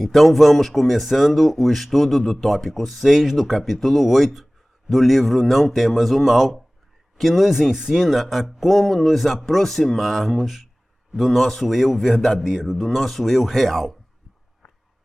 Então vamos começando o estudo do tópico 6 do capítulo 8 do livro Não Temas o Mal, que nos ensina a como nos aproximarmos do nosso eu verdadeiro, do nosso eu real.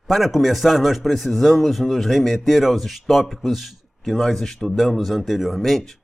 Para começar, nós precisamos nos remeter aos tópicos que nós estudamos anteriormente,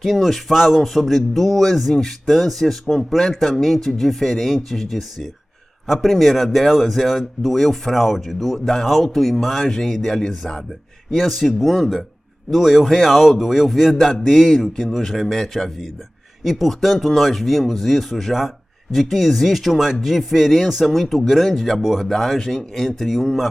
que nos falam sobre duas instâncias completamente diferentes de ser. A primeira delas é a do eu fraude, do, da autoimagem idealizada. E a segunda, do eu real, do eu verdadeiro que nos remete à vida. E portanto nós vimos isso já, de que existe uma diferença muito grande de abordagem entre uma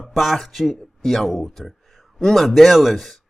parte e a outra. Uma delas,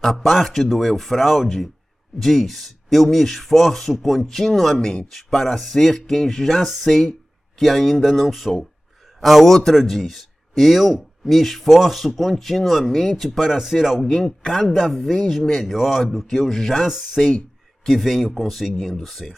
a parte do eu fraude, diz: Eu me esforço continuamente para ser quem já sei que ainda não sou. A outra diz: Eu me esforço continuamente para ser alguém cada vez melhor do que eu já sei que venho conseguindo ser.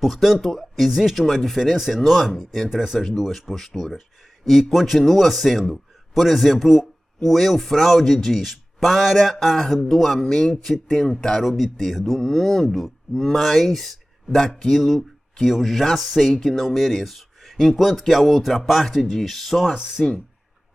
Portanto, existe uma diferença enorme entre essas duas posturas. E continua sendo. Por exemplo, o eu fraude diz: para arduamente tentar obter do mundo mais daquilo que eu já sei que não mereço. Enquanto que a outra parte diz: só assim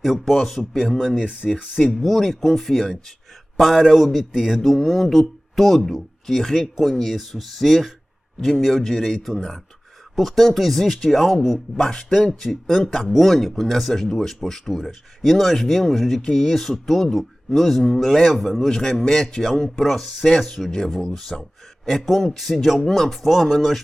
eu posso permanecer seguro e confiante para obter do mundo tudo que reconheço ser de meu direito nato. Portanto, existe algo bastante antagônico nessas duas posturas. E nós vimos de que isso tudo nos leva, nos remete a um processo de evolução. É como se de alguma forma nós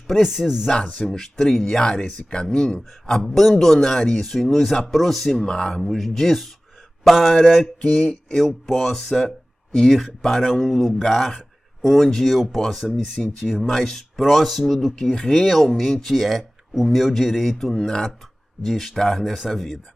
precisássemos trilhar esse caminho, abandonar isso e nos aproximarmos disso para que eu possa ir para um lugar onde eu possa me sentir mais próximo do que realmente é o meu direito nato de estar nessa vida.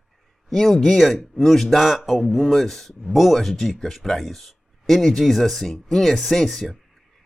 E o guia nos dá algumas boas dicas para isso. Ele diz assim: em essência,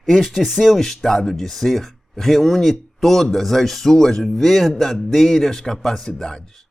este seu estado de ser reúne todas as suas verdadeiras capacidades.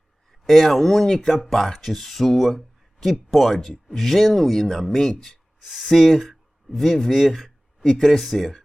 É a única parte sua que pode genuinamente ser, viver e crescer.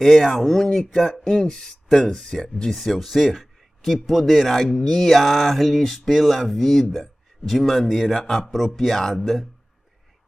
É a única instância de seu ser que poderá guiar-lhes pela vida de maneira apropriada,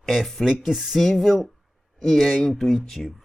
é flexível e é intuitivo.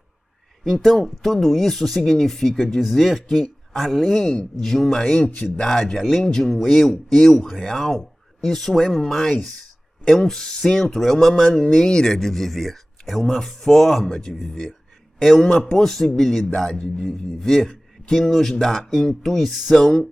Então, tudo isso significa dizer que, além de uma entidade, além de um eu, eu real, isso é mais. É um centro, é uma maneira de viver, é uma forma de viver, é uma possibilidade de viver que nos dá intuição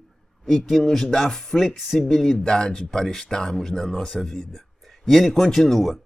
e que nos dá flexibilidade para estarmos na nossa vida. E ele continua: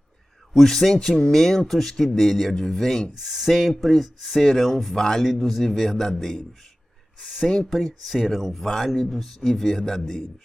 os sentimentos que dele advêm sempre serão válidos e verdadeiros. Sempre serão válidos e verdadeiros.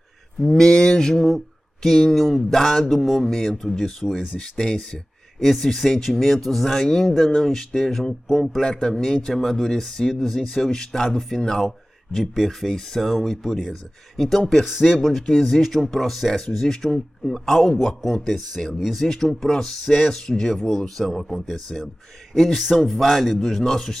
Mesmo que em um dado momento de sua existência, esses sentimentos ainda não estejam completamente amadurecidos em seu estado final de perfeição e pureza. Então percebam de que existe um processo, existe um, um, algo acontecendo, existe um processo de evolução acontecendo. Eles são válidos, nossos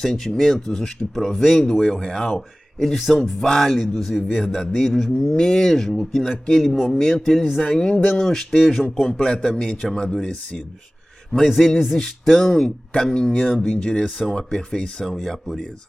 sentimentos, os que provêm do eu real, eles são válidos e verdadeiros, mesmo que naquele momento eles ainda não estejam completamente amadurecidos. Mas eles estão caminhando em direção à perfeição e à pureza.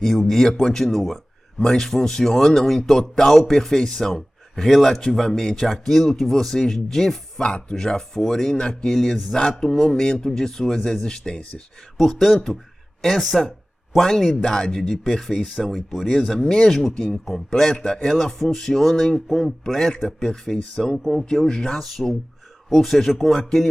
E o guia continua mas funcionam em total perfeição relativamente àquilo que vocês de fato já forem naquele exato momento de suas existências. Portanto, essa qualidade de perfeição e pureza, mesmo que incompleta, ela funciona em completa perfeição com o que eu já sou, ou seja, com aquele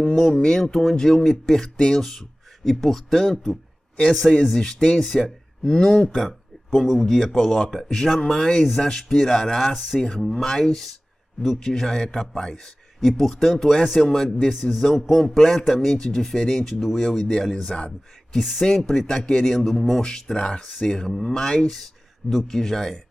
momento onde eu me pertenço. E, portanto, essa existência nunca como o guia coloca, jamais aspirará a ser mais do que já é capaz. E, portanto, essa é uma decisão completamente diferente do eu idealizado, que sempre está querendo mostrar ser mais do que já é.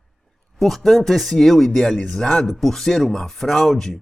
Portanto, esse eu idealizado, por ser uma fraude,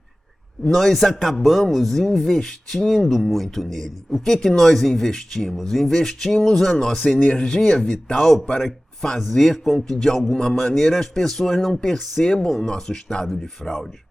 nós acabamos investindo muito nele. O que, que nós investimos? Investimos a nossa energia vital para fazer com que, de alguma maneira, as pessoas não percebam o nosso estado de fraude.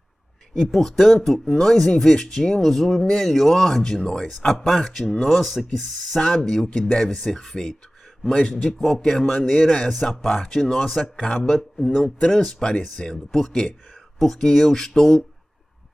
E, portanto, nós investimos o melhor de nós, a parte nossa que sabe o que deve ser feito. Mas, de qualquer maneira, essa parte nossa acaba não transparecendo. Por quê? Porque eu estou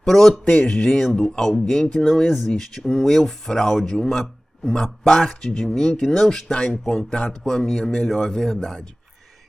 protegendo alguém que não existe, um eu fraude, uma, uma parte de mim que não está em contato com a minha melhor verdade.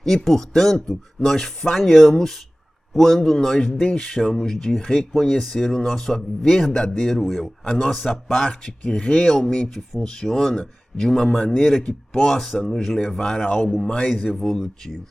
E, portanto, nós falhamos quando nós deixamos de reconhecer o nosso verdadeiro eu, a nossa parte que realmente funciona de uma maneira que possa nos levar a algo mais evolutivo.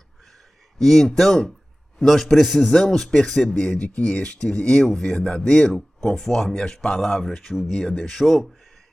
E então, nós precisamos perceber de que este eu verdadeiro, conforme as palavras que o guia deixou,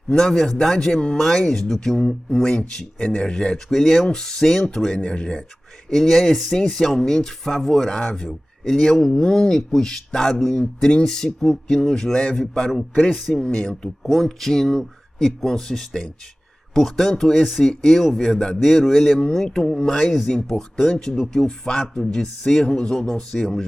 na verdade é mais do que um, um, ente energético, ele é um centro energético. Ele é essencialmente favorável. Ele é o único estado intrínseco que nos leve para um crescimento contínuo e consistente. Portanto, esse eu verdadeiro, ele é muito mais importante do que o fato de sermos ou não sermos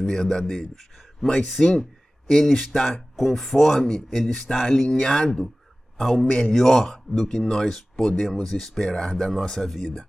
verdadeiros. Mas sim, ele está conforme, ele está alinhado ao melhor do que nós podemos esperar da nossa vida.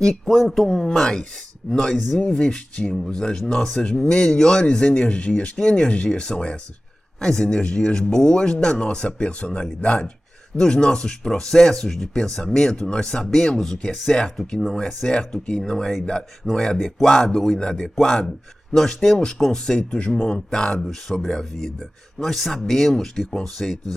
E quanto mais nós investimos as nossas melhores energias, que energias são essas? As energias boas da nossa personalidade dos nossos processos de pensamento, nós sabemos o que é certo, o que não é certo, o que não é, não é adequado ou inadequado. Nós temos conceitos montados sobre a vida. Nós sabemos que conceitos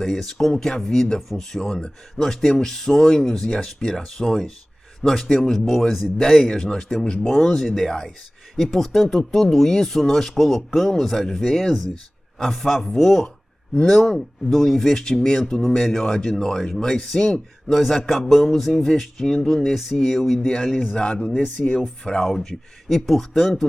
é esse, como que a vida funciona. Nós temos sonhos e aspirações. Nós temos boas ideias, nós temos bons ideais. E, portanto, tudo isso nós colocamos, às vezes, a favor não do investimento no melhor de nós, mas sim nós acabamos investindo nesse eu idealizado, nesse eu fraude. E, portanto,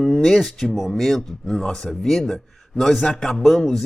neste momento da nossa vida, nós acabamos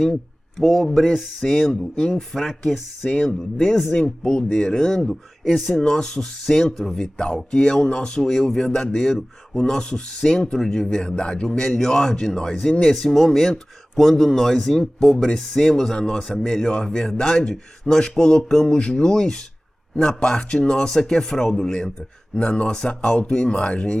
empobrecendo, enfraquecendo, desempoderando esse nosso centro vital, que é o nosso eu verdadeiro, o nosso centro de verdade, o melhor de nós. E nesse momento, quando nós empobrecemos a nossa melhor verdade, nós colocamos luz na parte nossa que é fraudulenta, na nossa autoimagem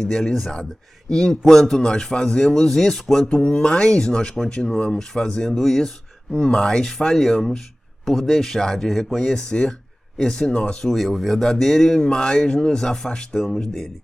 idealizada. E enquanto nós fazemos isso, quanto mais nós continuamos fazendo isso, mais falhamos por deixar de reconhecer esse nosso eu verdadeiro e mais nos afastamos dele.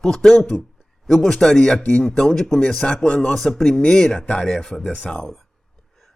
Portanto, eu gostaria aqui então de começar com a nossa primeira tarefa dessa aula.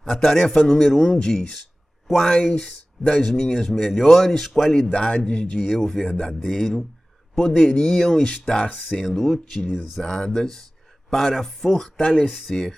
A tarefa número um diz: Quais das minhas melhores qualidades de eu verdadeiro poderiam estar sendo utilizadas para fortalecer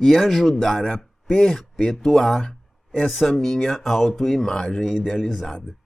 e ajudar a perpetuar essa minha autoimagem idealizada?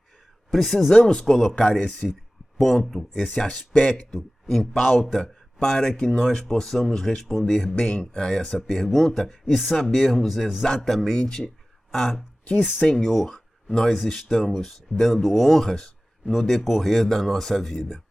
Precisamos colocar esse ponto, esse aspecto em pauta para que nós possamos responder bem a essa pergunta e sabermos exatamente a que Senhor nós estamos dando honras no decorrer da nossa vida.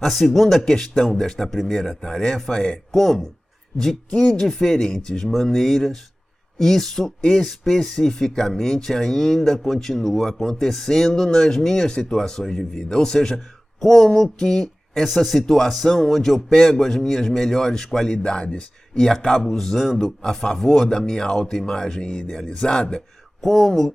A segunda questão desta primeira tarefa é como, de que diferentes maneiras isso especificamente ainda continua acontecendo nas minhas situações de vida. Ou seja, como que essa situação onde eu pego as minhas melhores qualidades e acabo usando a favor da minha autoimagem idealizada, como,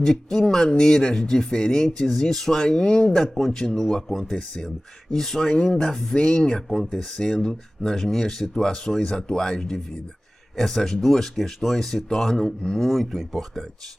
de que maneiras diferentes isso ainda continua acontecendo. Isso ainda vem acontecendo nas minhas situações atuais de vida. Essas duas questões se tornam muito importantes.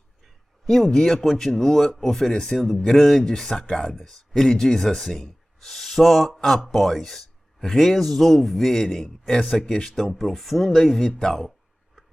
E o guia continua oferecendo grandes sacadas. Ele diz assim: só após resolverem essa questão profunda e vital,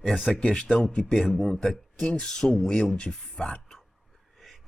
essa questão que pergunta quem sou eu de fato,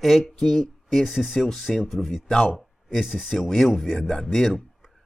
é que esse seu centro vital, esse seu eu verdadeiro,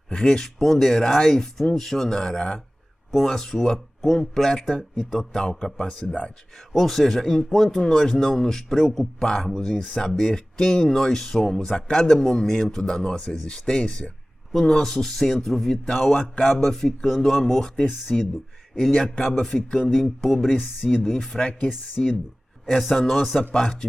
responderá e funcionará com a sua completa e total capacidade. Ou seja, enquanto nós não nos preocuparmos em saber quem nós somos a cada momento da nossa existência, o nosso centro vital acaba ficando amortecido, ele acaba ficando empobrecido, enfraquecido. Essa nossa parte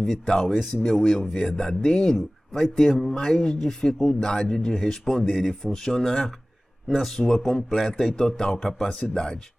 vital, esse meu eu verdadeiro, vai ter mais dificuldade de responder e funcionar na sua completa e total capacidade.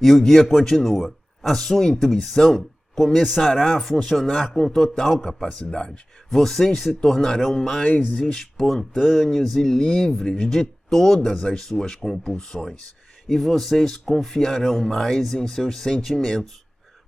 E o guia continua: a sua intuição começará a funcionar com total capacidade. Vocês se tornarão mais espontâneos e livres de todas as suas compulsões. E vocês confiarão mais em seus sentimentos,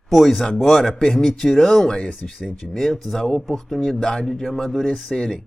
pois agora permitirão a esses sentimentos a oportunidade de amadurecerem.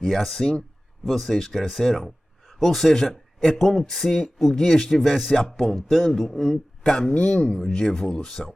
E assim vocês crescerão. Ou seja, é como se o guia estivesse apontando um caminho de evolução.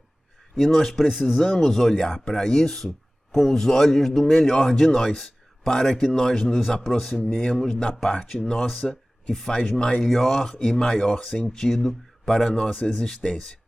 E nós precisamos olhar para isso com os olhos do melhor de nós, para que nós nos aproximemos da parte nossa que faz maior e maior sentido para a nossa existência.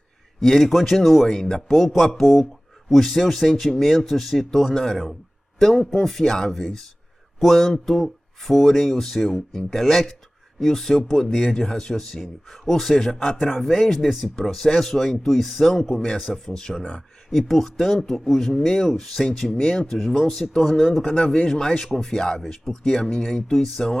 E ele continua ainda: pouco a pouco, os seus sentimentos se tornarão tão confiáveis quanto forem o seu intelecto e o seu poder de raciocínio. Ou seja, através desse processo a intuição começa a funcionar e, portanto, os meus sentimentos vão se tornando cada vez mais confiáveis, porque a minha intuição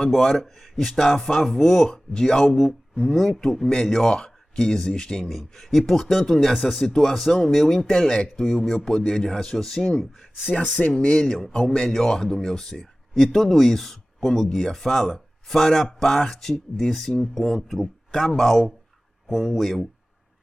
agora está a favor de algo muito melhor que existe em mim. E, portanto, nessa situação, o meu intelecto e o meu poder de raciocínio se assemelham ao melhor do meu ser. E tudo isso, como o guia fala, fará parte desse encontro cabal com o eu,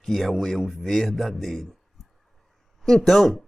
que é o eu verdadeiro. Então,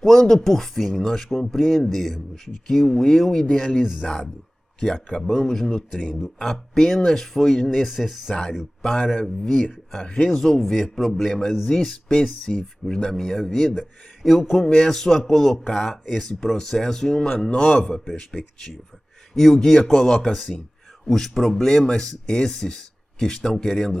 quando por fim nós compreendermos que o eu idealizado que acabamos nutrindo apenas foi necessário para vir a resolver problemas específicos da minha vida, eu começo a colocar esse processo em uma nova perspectiva. E o guia coloca assim: os problemas esses que estão querendo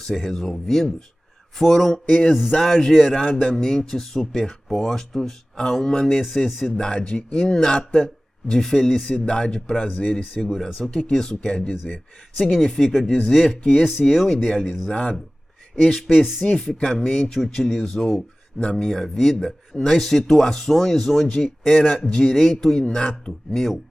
ser resolvidos foram exageradamente superpostos a uma necessidade inata de felicidade, prazer e segurança. O que, que isso quer dizer? Significa dizer que esse eu idealizado especificamente utilizou na minha vida nas situações onde era direito inato meu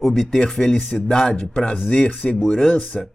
obter felicidade, prazer, segurança,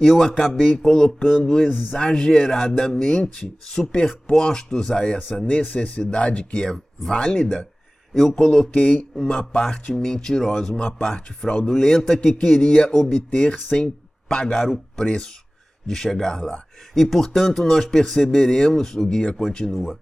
eu acabei colocando exageradamente, superpostos a essa necessidade que é válida, eu coloquei uma parte mentirosa, uma parte fraudulenta que queria obter sem pagar o preço de chegar lá. E portanto nós perceberemos, o guia continua,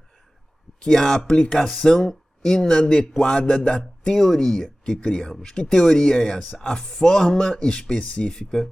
que a aplicação inadequada da teoria que criamos. Que teoria é essa? A forma específica,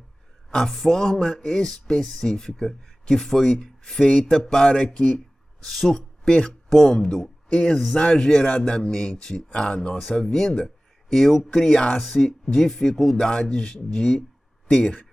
a forma específica que foi feita para que, superpondo exageradamente a nossa vida, eu criasse dificuldades de ter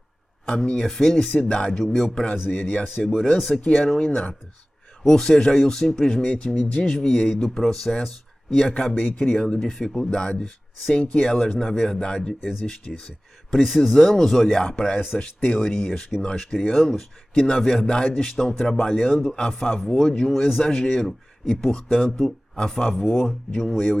a minha felicidade, o meu prazer e a segurança que eram inatas. Ou seja, eu simplesmente me desviei do processo e acabei criando dificuldades sem que elas, na verdade, existissem. Precisamos olhar para essas teorias que nós criamos, que na verdade estão trabalhando a favor de um exagero e, portanto, a favor de um eu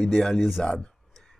idealizado.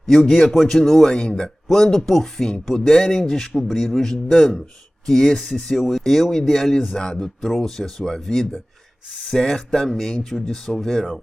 E o guia continua ainda: quando por fim puderem descobrir os danos que esse seu eu idealizado trouxe à sua vida, certamente o dissolverão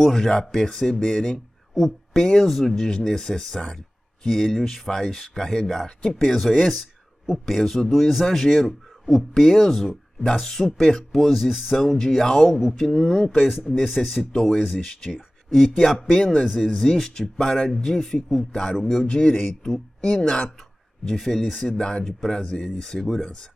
por já perceberem o peso desnecessário que ele os faz carregar. Que peso é esse? O peso do exagero, o peso da superposição de algo que nunca necessitou existir e que apenas existe para dificultar o meu direito inato de felicidade, prazer e segurança.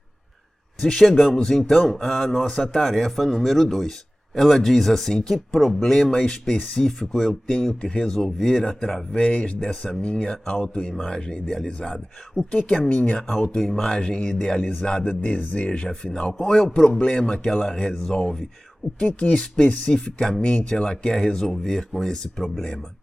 Se chegamos então à nossa tarefa número 2, ela diz assim: que problema específico eu tenho que resolver através dessa minha autoimagem idealizada? O que, que a minha autoimagem idealizada deseja, afinal? Qual é o problema que ela resolve? O que, que especificamente ela quer resolver com esse problema?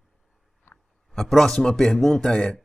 A próxima pergunta é: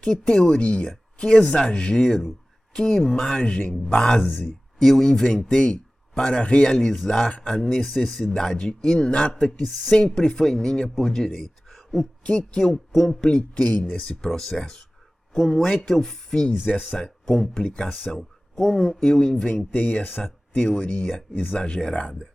que teoria, que exagero, que imagem base eu inventei para realizar a necessidade inata que sempre foi minha por direito? O que, que eu compliquei nesse processo? Como é que eu fiz essa complicação? Como eu inventei essa teoria exagerada?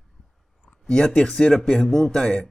E a terceira pergunta é: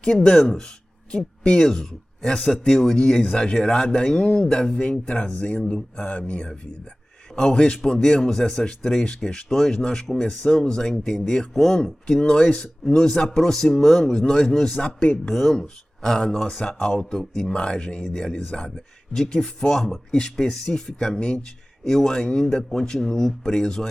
que danos, que peso essa teoria exagerada ainda vem trazendo à minha vida? Ao respondermos essas três questões, nós começamos a entender como que nós nos aproximamos, nós nos apegamos à nossa autoimagem idealizada. De que forma, especificamente, eu ainda continuo preso a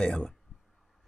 ela.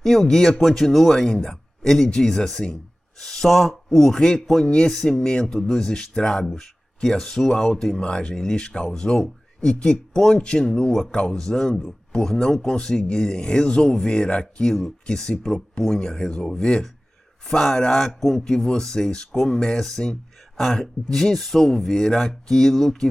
E o guia continua ainda. Ele diz assim: só o reconhecimento dos estragos que a sua autoimagem lhes causou e que continua causando por não conseguirem resolver aquilo que se propunha resolver, fará com que vocês comecem a dissolver aquilo que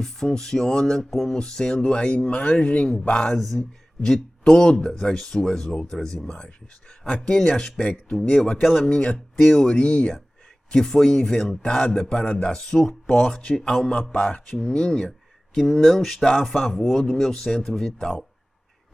funciona como sendo a imagem base de todas as suas outras imagens. Aquele aspecto meu, aquela minha teoria que foi inventada para dar suporte a uma parte minha que não está a favor do meu centro vital.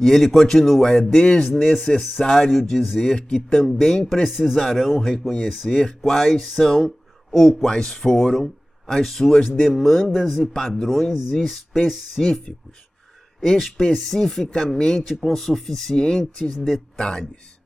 E ele continua: é desnecessário dizer que também precisarão reconhecer quais são ou quais foram as suas demandas e padrões específicos especificamente com suficientes detalhes.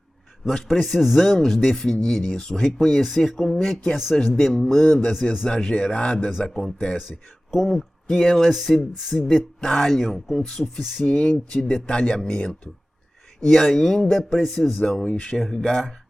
Nós precisamos definir isso, reconhecer como é que essas demandas exageradas acontecem, como que elas se, se detalham com suficiente detalhamento. E ainda precisamos enxergar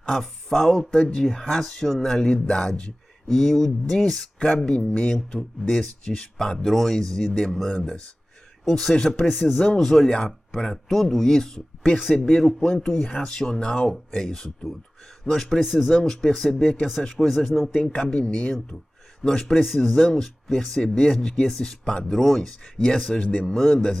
a falta de racionalidade e o descabimento destes padrões e demandas ou seja, precisamos olhar para tudo isso, perceber o quanto irracional é isso tudo. Nós precisamos perceber que essas coisas não têm cabimento. Nós precisamos perceber de que esses padrões e essas demandas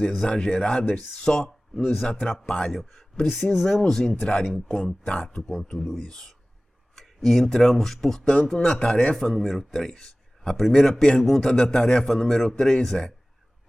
exageradas só nos atrapalham. Precisamos entrar em contato com tudo isso. E entramos, portanto, na tarefa número 3. A primeira pergunta da tarefa número 3 é: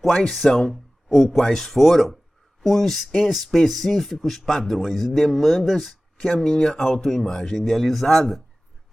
quais são ou quais foram os específicos padrões e demandas que a minha autoimagem idealizada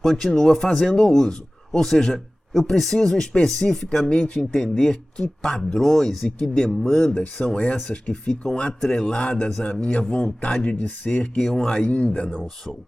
continua fazendo uso. Ou seja, eu preciso especificamente entender que padrões e que demandas são essas que ficam atreladas à minha vontade de ser que eu ainda não sou.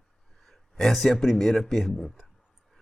Essa é a primeira pergunta.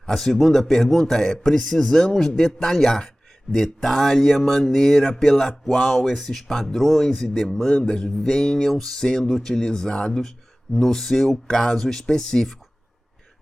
A segunda pergunta é: precisamos detalhar detalhe a maneira pela qual esses padrões e demandas venham sendo utilizados no seu caso específico.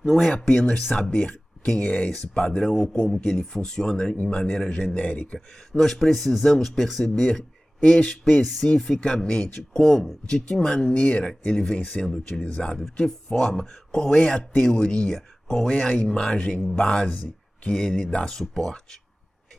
Não é apenas saber quem é esse padrão ou como que ele funciona em maneira genérica. Nós precisamos perceber especificamente como, de que maneira ele vem sendo utilizado, de que forma, qual é a teoria, qual é a imagem base que ele dá suporte.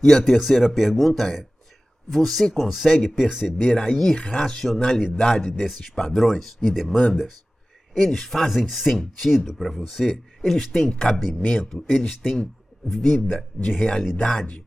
E a terceira pergunta é: você consegue perceber a irracionalidade desses padrões e demandas? Eles fazem sentido para você? Eles têm cabimento? Eles têm vida de realidade?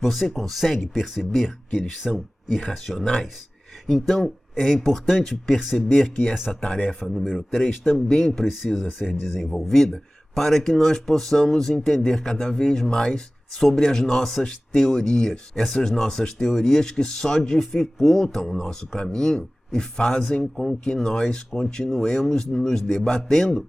Você consegue perceber que eles são irracionais? Então, é importante perceber que essa tarefa número 3 também precisa ser desenvolvida para que nós possamos entender cada vez mais sobre as nossas teorias. Essas nossas teorias que só dificultam o nosso caminho e fazem com que nós continuemos nos debatendo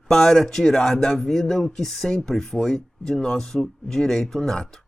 para tirar da vida o que sempre foi de nosso direito nato.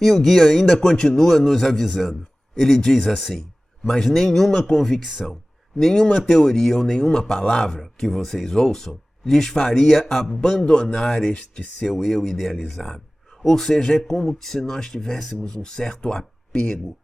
E o guia ainda continua nos avisando. Ele diz assim: Mas nenhuma convicção, nenhuma teoria ou nenhuma palavra que vocês ouçam lhes faria abandonar este seu eu idealizado. Ou seja, é como se nós tivéssemos um certo apego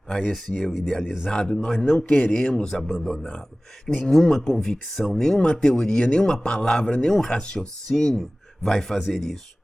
a esse eu idealizado, nós não queremos abandoná-lo. Nenhuma convicção, nenhuma teoria, nenhuma palavra, nenhum raciocínio vai fazer isso.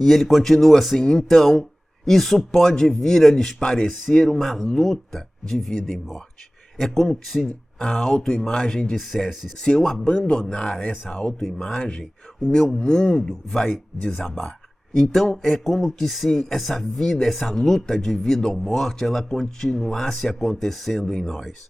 E ele continua assim: então, isso pode vir a lhes parecer uma luta de vida e morte. É como se a autoimagem dissesse: se eu abandonar essa autoimagem, o meu mundo vai desabar. Então é como que se essa vida, essa luta de vida ou morte, ela continuasse acontecendo em nós.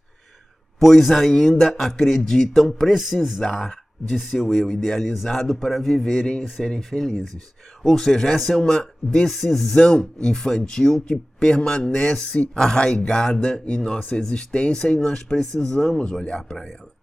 Pois ainda acreditam precisar de seu eu idealizado para viverem e serem felizes. Ou seja, essa é uma decisão infantil que permanece arraigada em nossa existência e nós precisamos olhar para ela.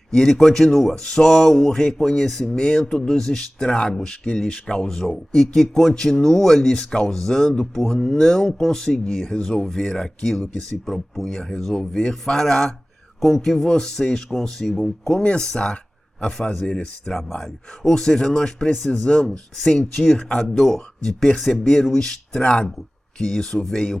E ele continua: só o reconhecimento dos estragos que lhes causou e que continua lhes causando por não conseguir resolver aquilo que se propunha resolver fará com que vocês consigam começar a fazer esse trabalho. Ou seja, nós precisamos sentir a dor de perceber o estrago que isso veio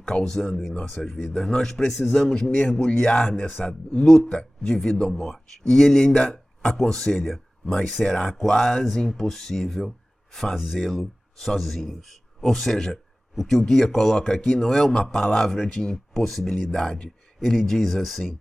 causando em nossas vidas. Nós precisamos mergulhar nessa luta de vida ou morte. E ele ainda aconselha, mas será quase impossível fazê-lo sozinhos. Ou seja, o que o guia coloca aqui não é uma palavra de impossibilidade. Ele diz assim: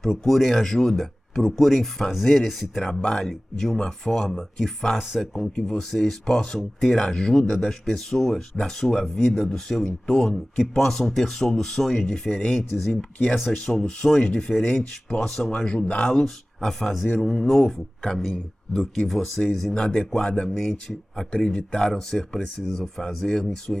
procurem ajuda, procurem fazer esse trabalho de uma forma que faça com que vocês possam ter ajuda das pessoas da sua vida, do seu entorno, que possam ter soluções diferentes e que essas soluções diferentes possam ajudá-los a fazer um novo caminho do que vocês inadequadamente acreditaram ser preciso fazer em sua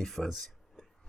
infância.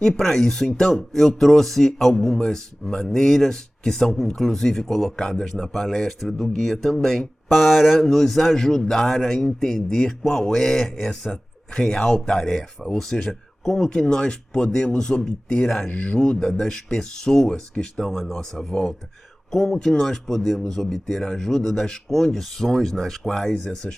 E para isso, então, eu trouxe algumas maneiras, que são inclusive colocadas na palestra do guia também, para nos ajudar a entender qual é essa real tarefa, ou seja, como que nós podemos obter ajuda das pessoas que estão à nossa volta? Como que nós podemos obter ajuda das condições nas quais essas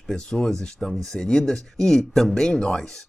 pessoas estão inseridas e também nós?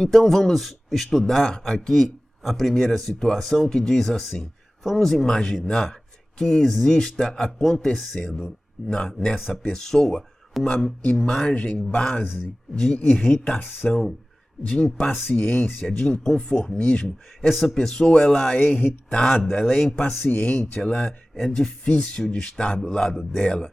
Então vamos estudar aqui a primeira situação que diz assim: vamos imaginar que exista acontecendo na, nessa pessoa uma imagem base de irritação, de impaciência, de inconformismo. Essa pessoa ela é irritada, ela é impaciente, ela é difícil de estar do lado dela,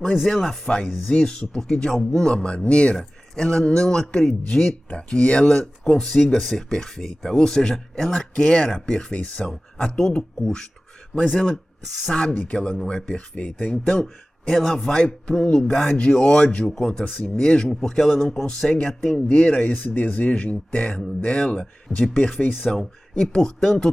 mas ela faz isso porque de alguma maneira ela não acredita que ela consiga ser perfeita. Ou seja, ela quer a perfeição a todo custo, mas ela sabe que ela não é perfeita. Então, ela vai para um lugar de ódio contra si mesma porque ela não consegue atender a esse desejo interno dela de perfeição. E, portanto,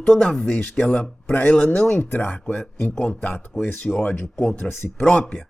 toda vez que ela, para ela não entrar em contato com esse ódio contra si própria,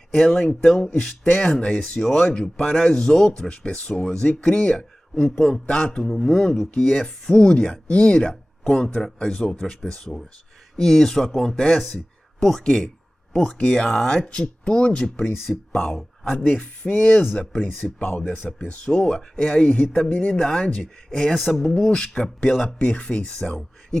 ela então externa esse ódio para as outras pessoas e cria um contato no mundo que é fúria, ira contra as outras pessoas. E isso acontece por quê? Porque a atitude principal, a defesa principal dessa pessoa é a irritabilidade, é essa busca pela perfeição. E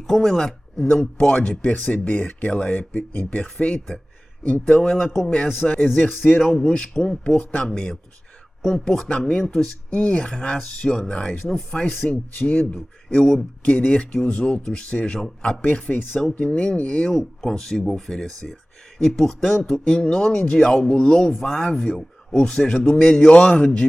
como ela não pode perceber que ela é imperfeita, então ela começa a exercer alguns comportamentos. Comportamentos irracionais. Não faz sentido eu querer que os outros sejam a perfeição que nem eu consigo oferecer. E, portanto, em nome de algo louvável, ou seja, do melhor de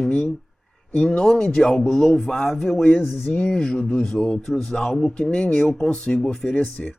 mim, em nome de algo louvável, exijo dos outros algo que nem eu consigo oferecer.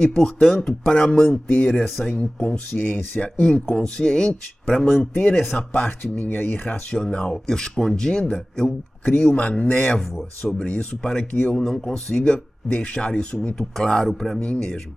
E, portanto, para manter essa inconsciência inconsciente, para manter essa parte minha irracional escondida, eu crio uma névoa sobre isso para que eu não consiga deixar isso muito claro para mim mesmo.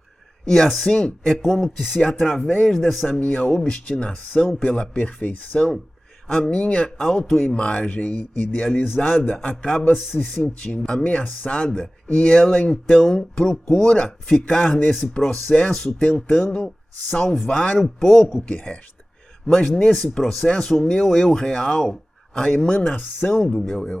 E assim é como que se através dessa minha obstinação pela perfeição, a minha autoimagem idealizada acaba se sentindo ameaçada e ela então procura ficar nesse processo tentando salvar o pouco que resta. Mas nesse processo, o meu eu real, a emanação do meu eu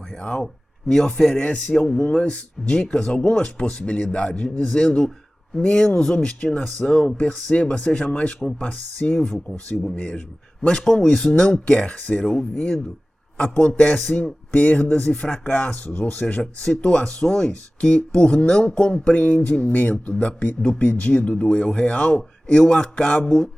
real, me oferece algumas dicas, algumas possibilidades, dizendo menos obstinação, perceba, seja mais compassivo consigo mesmo. Mas como isso não quer ser ouvido, acontecem perdas e fracassos, ou seja, situações que, por não compreendimento do pedido do eu real, eu acabo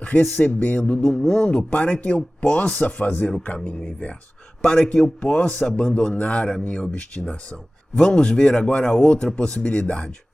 recebendo do mundo para que eu possa fazer o caminho inverso, para que eu possa abandonar a minha obstinação. Vamos ver agora outra possibilidade.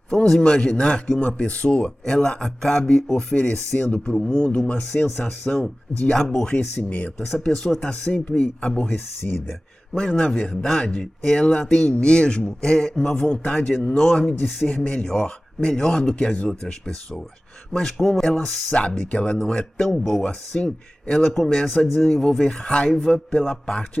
Vamos imaginar que uma pessoa ela acabe oferecendo para o mundo uma sensação de aborrecimento. Essa pessoa está sempre aborrecida, mas na verdade ela tem mesmo é uma vontade enorme de ser melhor, melhor do que as outras pessoas. Mas como ela sabe que ela não é tão boa assim, ela começa a desenvolver raiva pela parte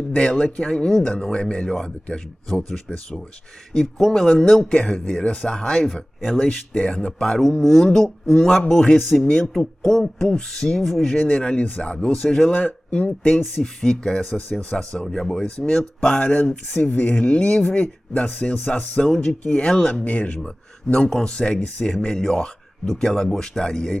dela que ainda não é melhor do que as outras pessoas. E como ela não quer ver essa raiva, ela externa para o mundo um aborrecimento compulsivo e generalizado. Ou seja, ela intensifica essa sensação de aborrecimento para se ver livre da sensação de que ela mesma não consegue ser melhor do que ela gostaria e,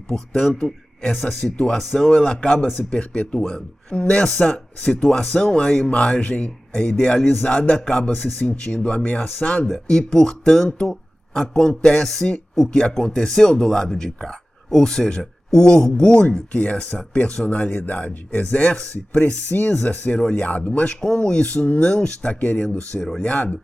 portanto, essa situação ela acaba se perpetuando. Nessa situação, a imagem idealizada acaba se sentindo ameaçada e, portanto, acontece o que aconteceu do lado de cá. Ou seja, o orgulho que essa personalidade exerce precisa ser olhado, mas como isso não está querendo ser olhado,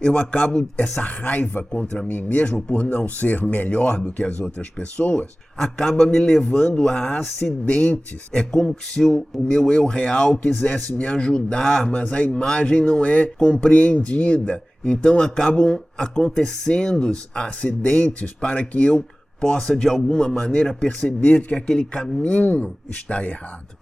eu acabo essa raiva contra mim mesmo por não ser melhor do que as outras pessoas, acaba me levando a acidentes. É como se o, o meu eu real quisesse me ajudar, mas a imagem não é compreendida. Então acabam acontecendo acidentes para que eu possa de alguma maneira perceber que aquele caminho está errado.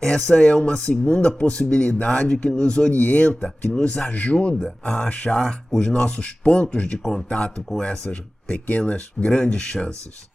Essa é uma segunda possibilidade que nos orienta, que nos ajuda a achar os nossos pontos de contato com essas pequenas grandes chances.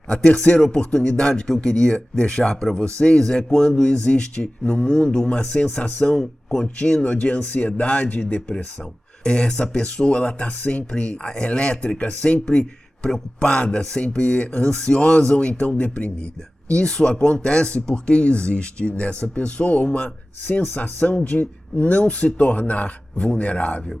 A terceira oportunidade que eu queria deixar para vocês é quando existe no mundo uma sensação contínua de ansiedade e depressão. Essa pessoa ela está sempre elétrica, sempre preocupada, sempre ansiosa ou então deprimida. Isso acontece porque existe nessa pessoa uma sensação de não se tornar vulnerável.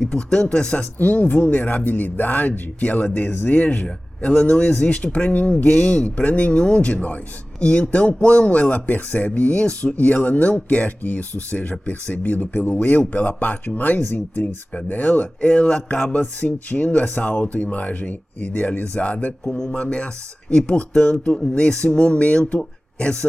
E, portanto, essa invulnerabilidade que ela deseja ela não existe para ninguém, para nenhum de nós. E então, como ela percebe isso e ela não quer que isso seja percebido pelo eu, pela parte mais intrínseca dela, ela acaba sentindo essa autoimagem idealizada como uma ameaça. E, portanto, nesse momento, essa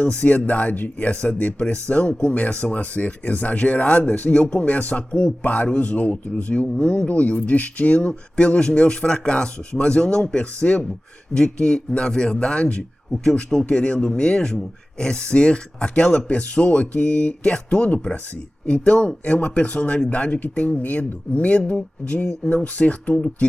ansiedade e essa depressão começam a ser exageradas e eu começo a culpar os outros e o mundo e o destino pelos meus fracassos. Mas eu não percebo de que, na verdade, o que eu estou querendo mesmo é ser aquela pessoa que quer tudo para si. Então, é uma personalidade que tem medo, medo de não ser tudo que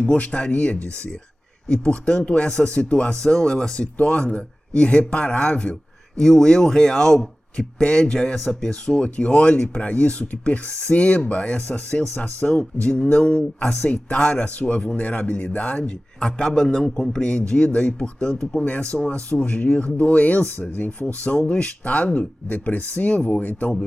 gostaria de ser. E, portanto, essa situação ela se torna irreparável e o eu real que pede a essa pessoa que olhe para isso, que perceba essa sensação de não aceitar a sua vulnerabilidade, acaba não compreendida e, portanto, começam a surgir doenças em função do estado depressivo ou então do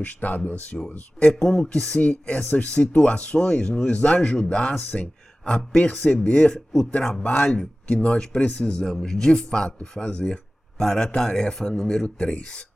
estado ansioso. É como que se essas situações nos ajudassem a perceber o trabalho que nós precisamos de fato fazer para a tarefa número 3.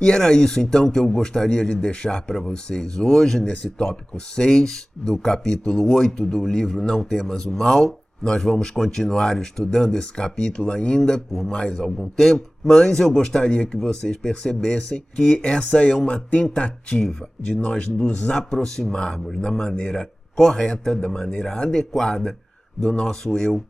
E era isso então que eu gostaria de deixar para vocês hoje, nesse tópico 6 do capítulo 8 do livro Não Temas o Mal. Nós vamos continuar estudando esse capítulo ainda por mais algum tempo, mas eu gostaria que vocês percebessem que essa é uma tentativa de nós nos aproximarmos da maneira correta, da maneira adequada do nosso eu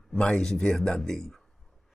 mais verdadeiro.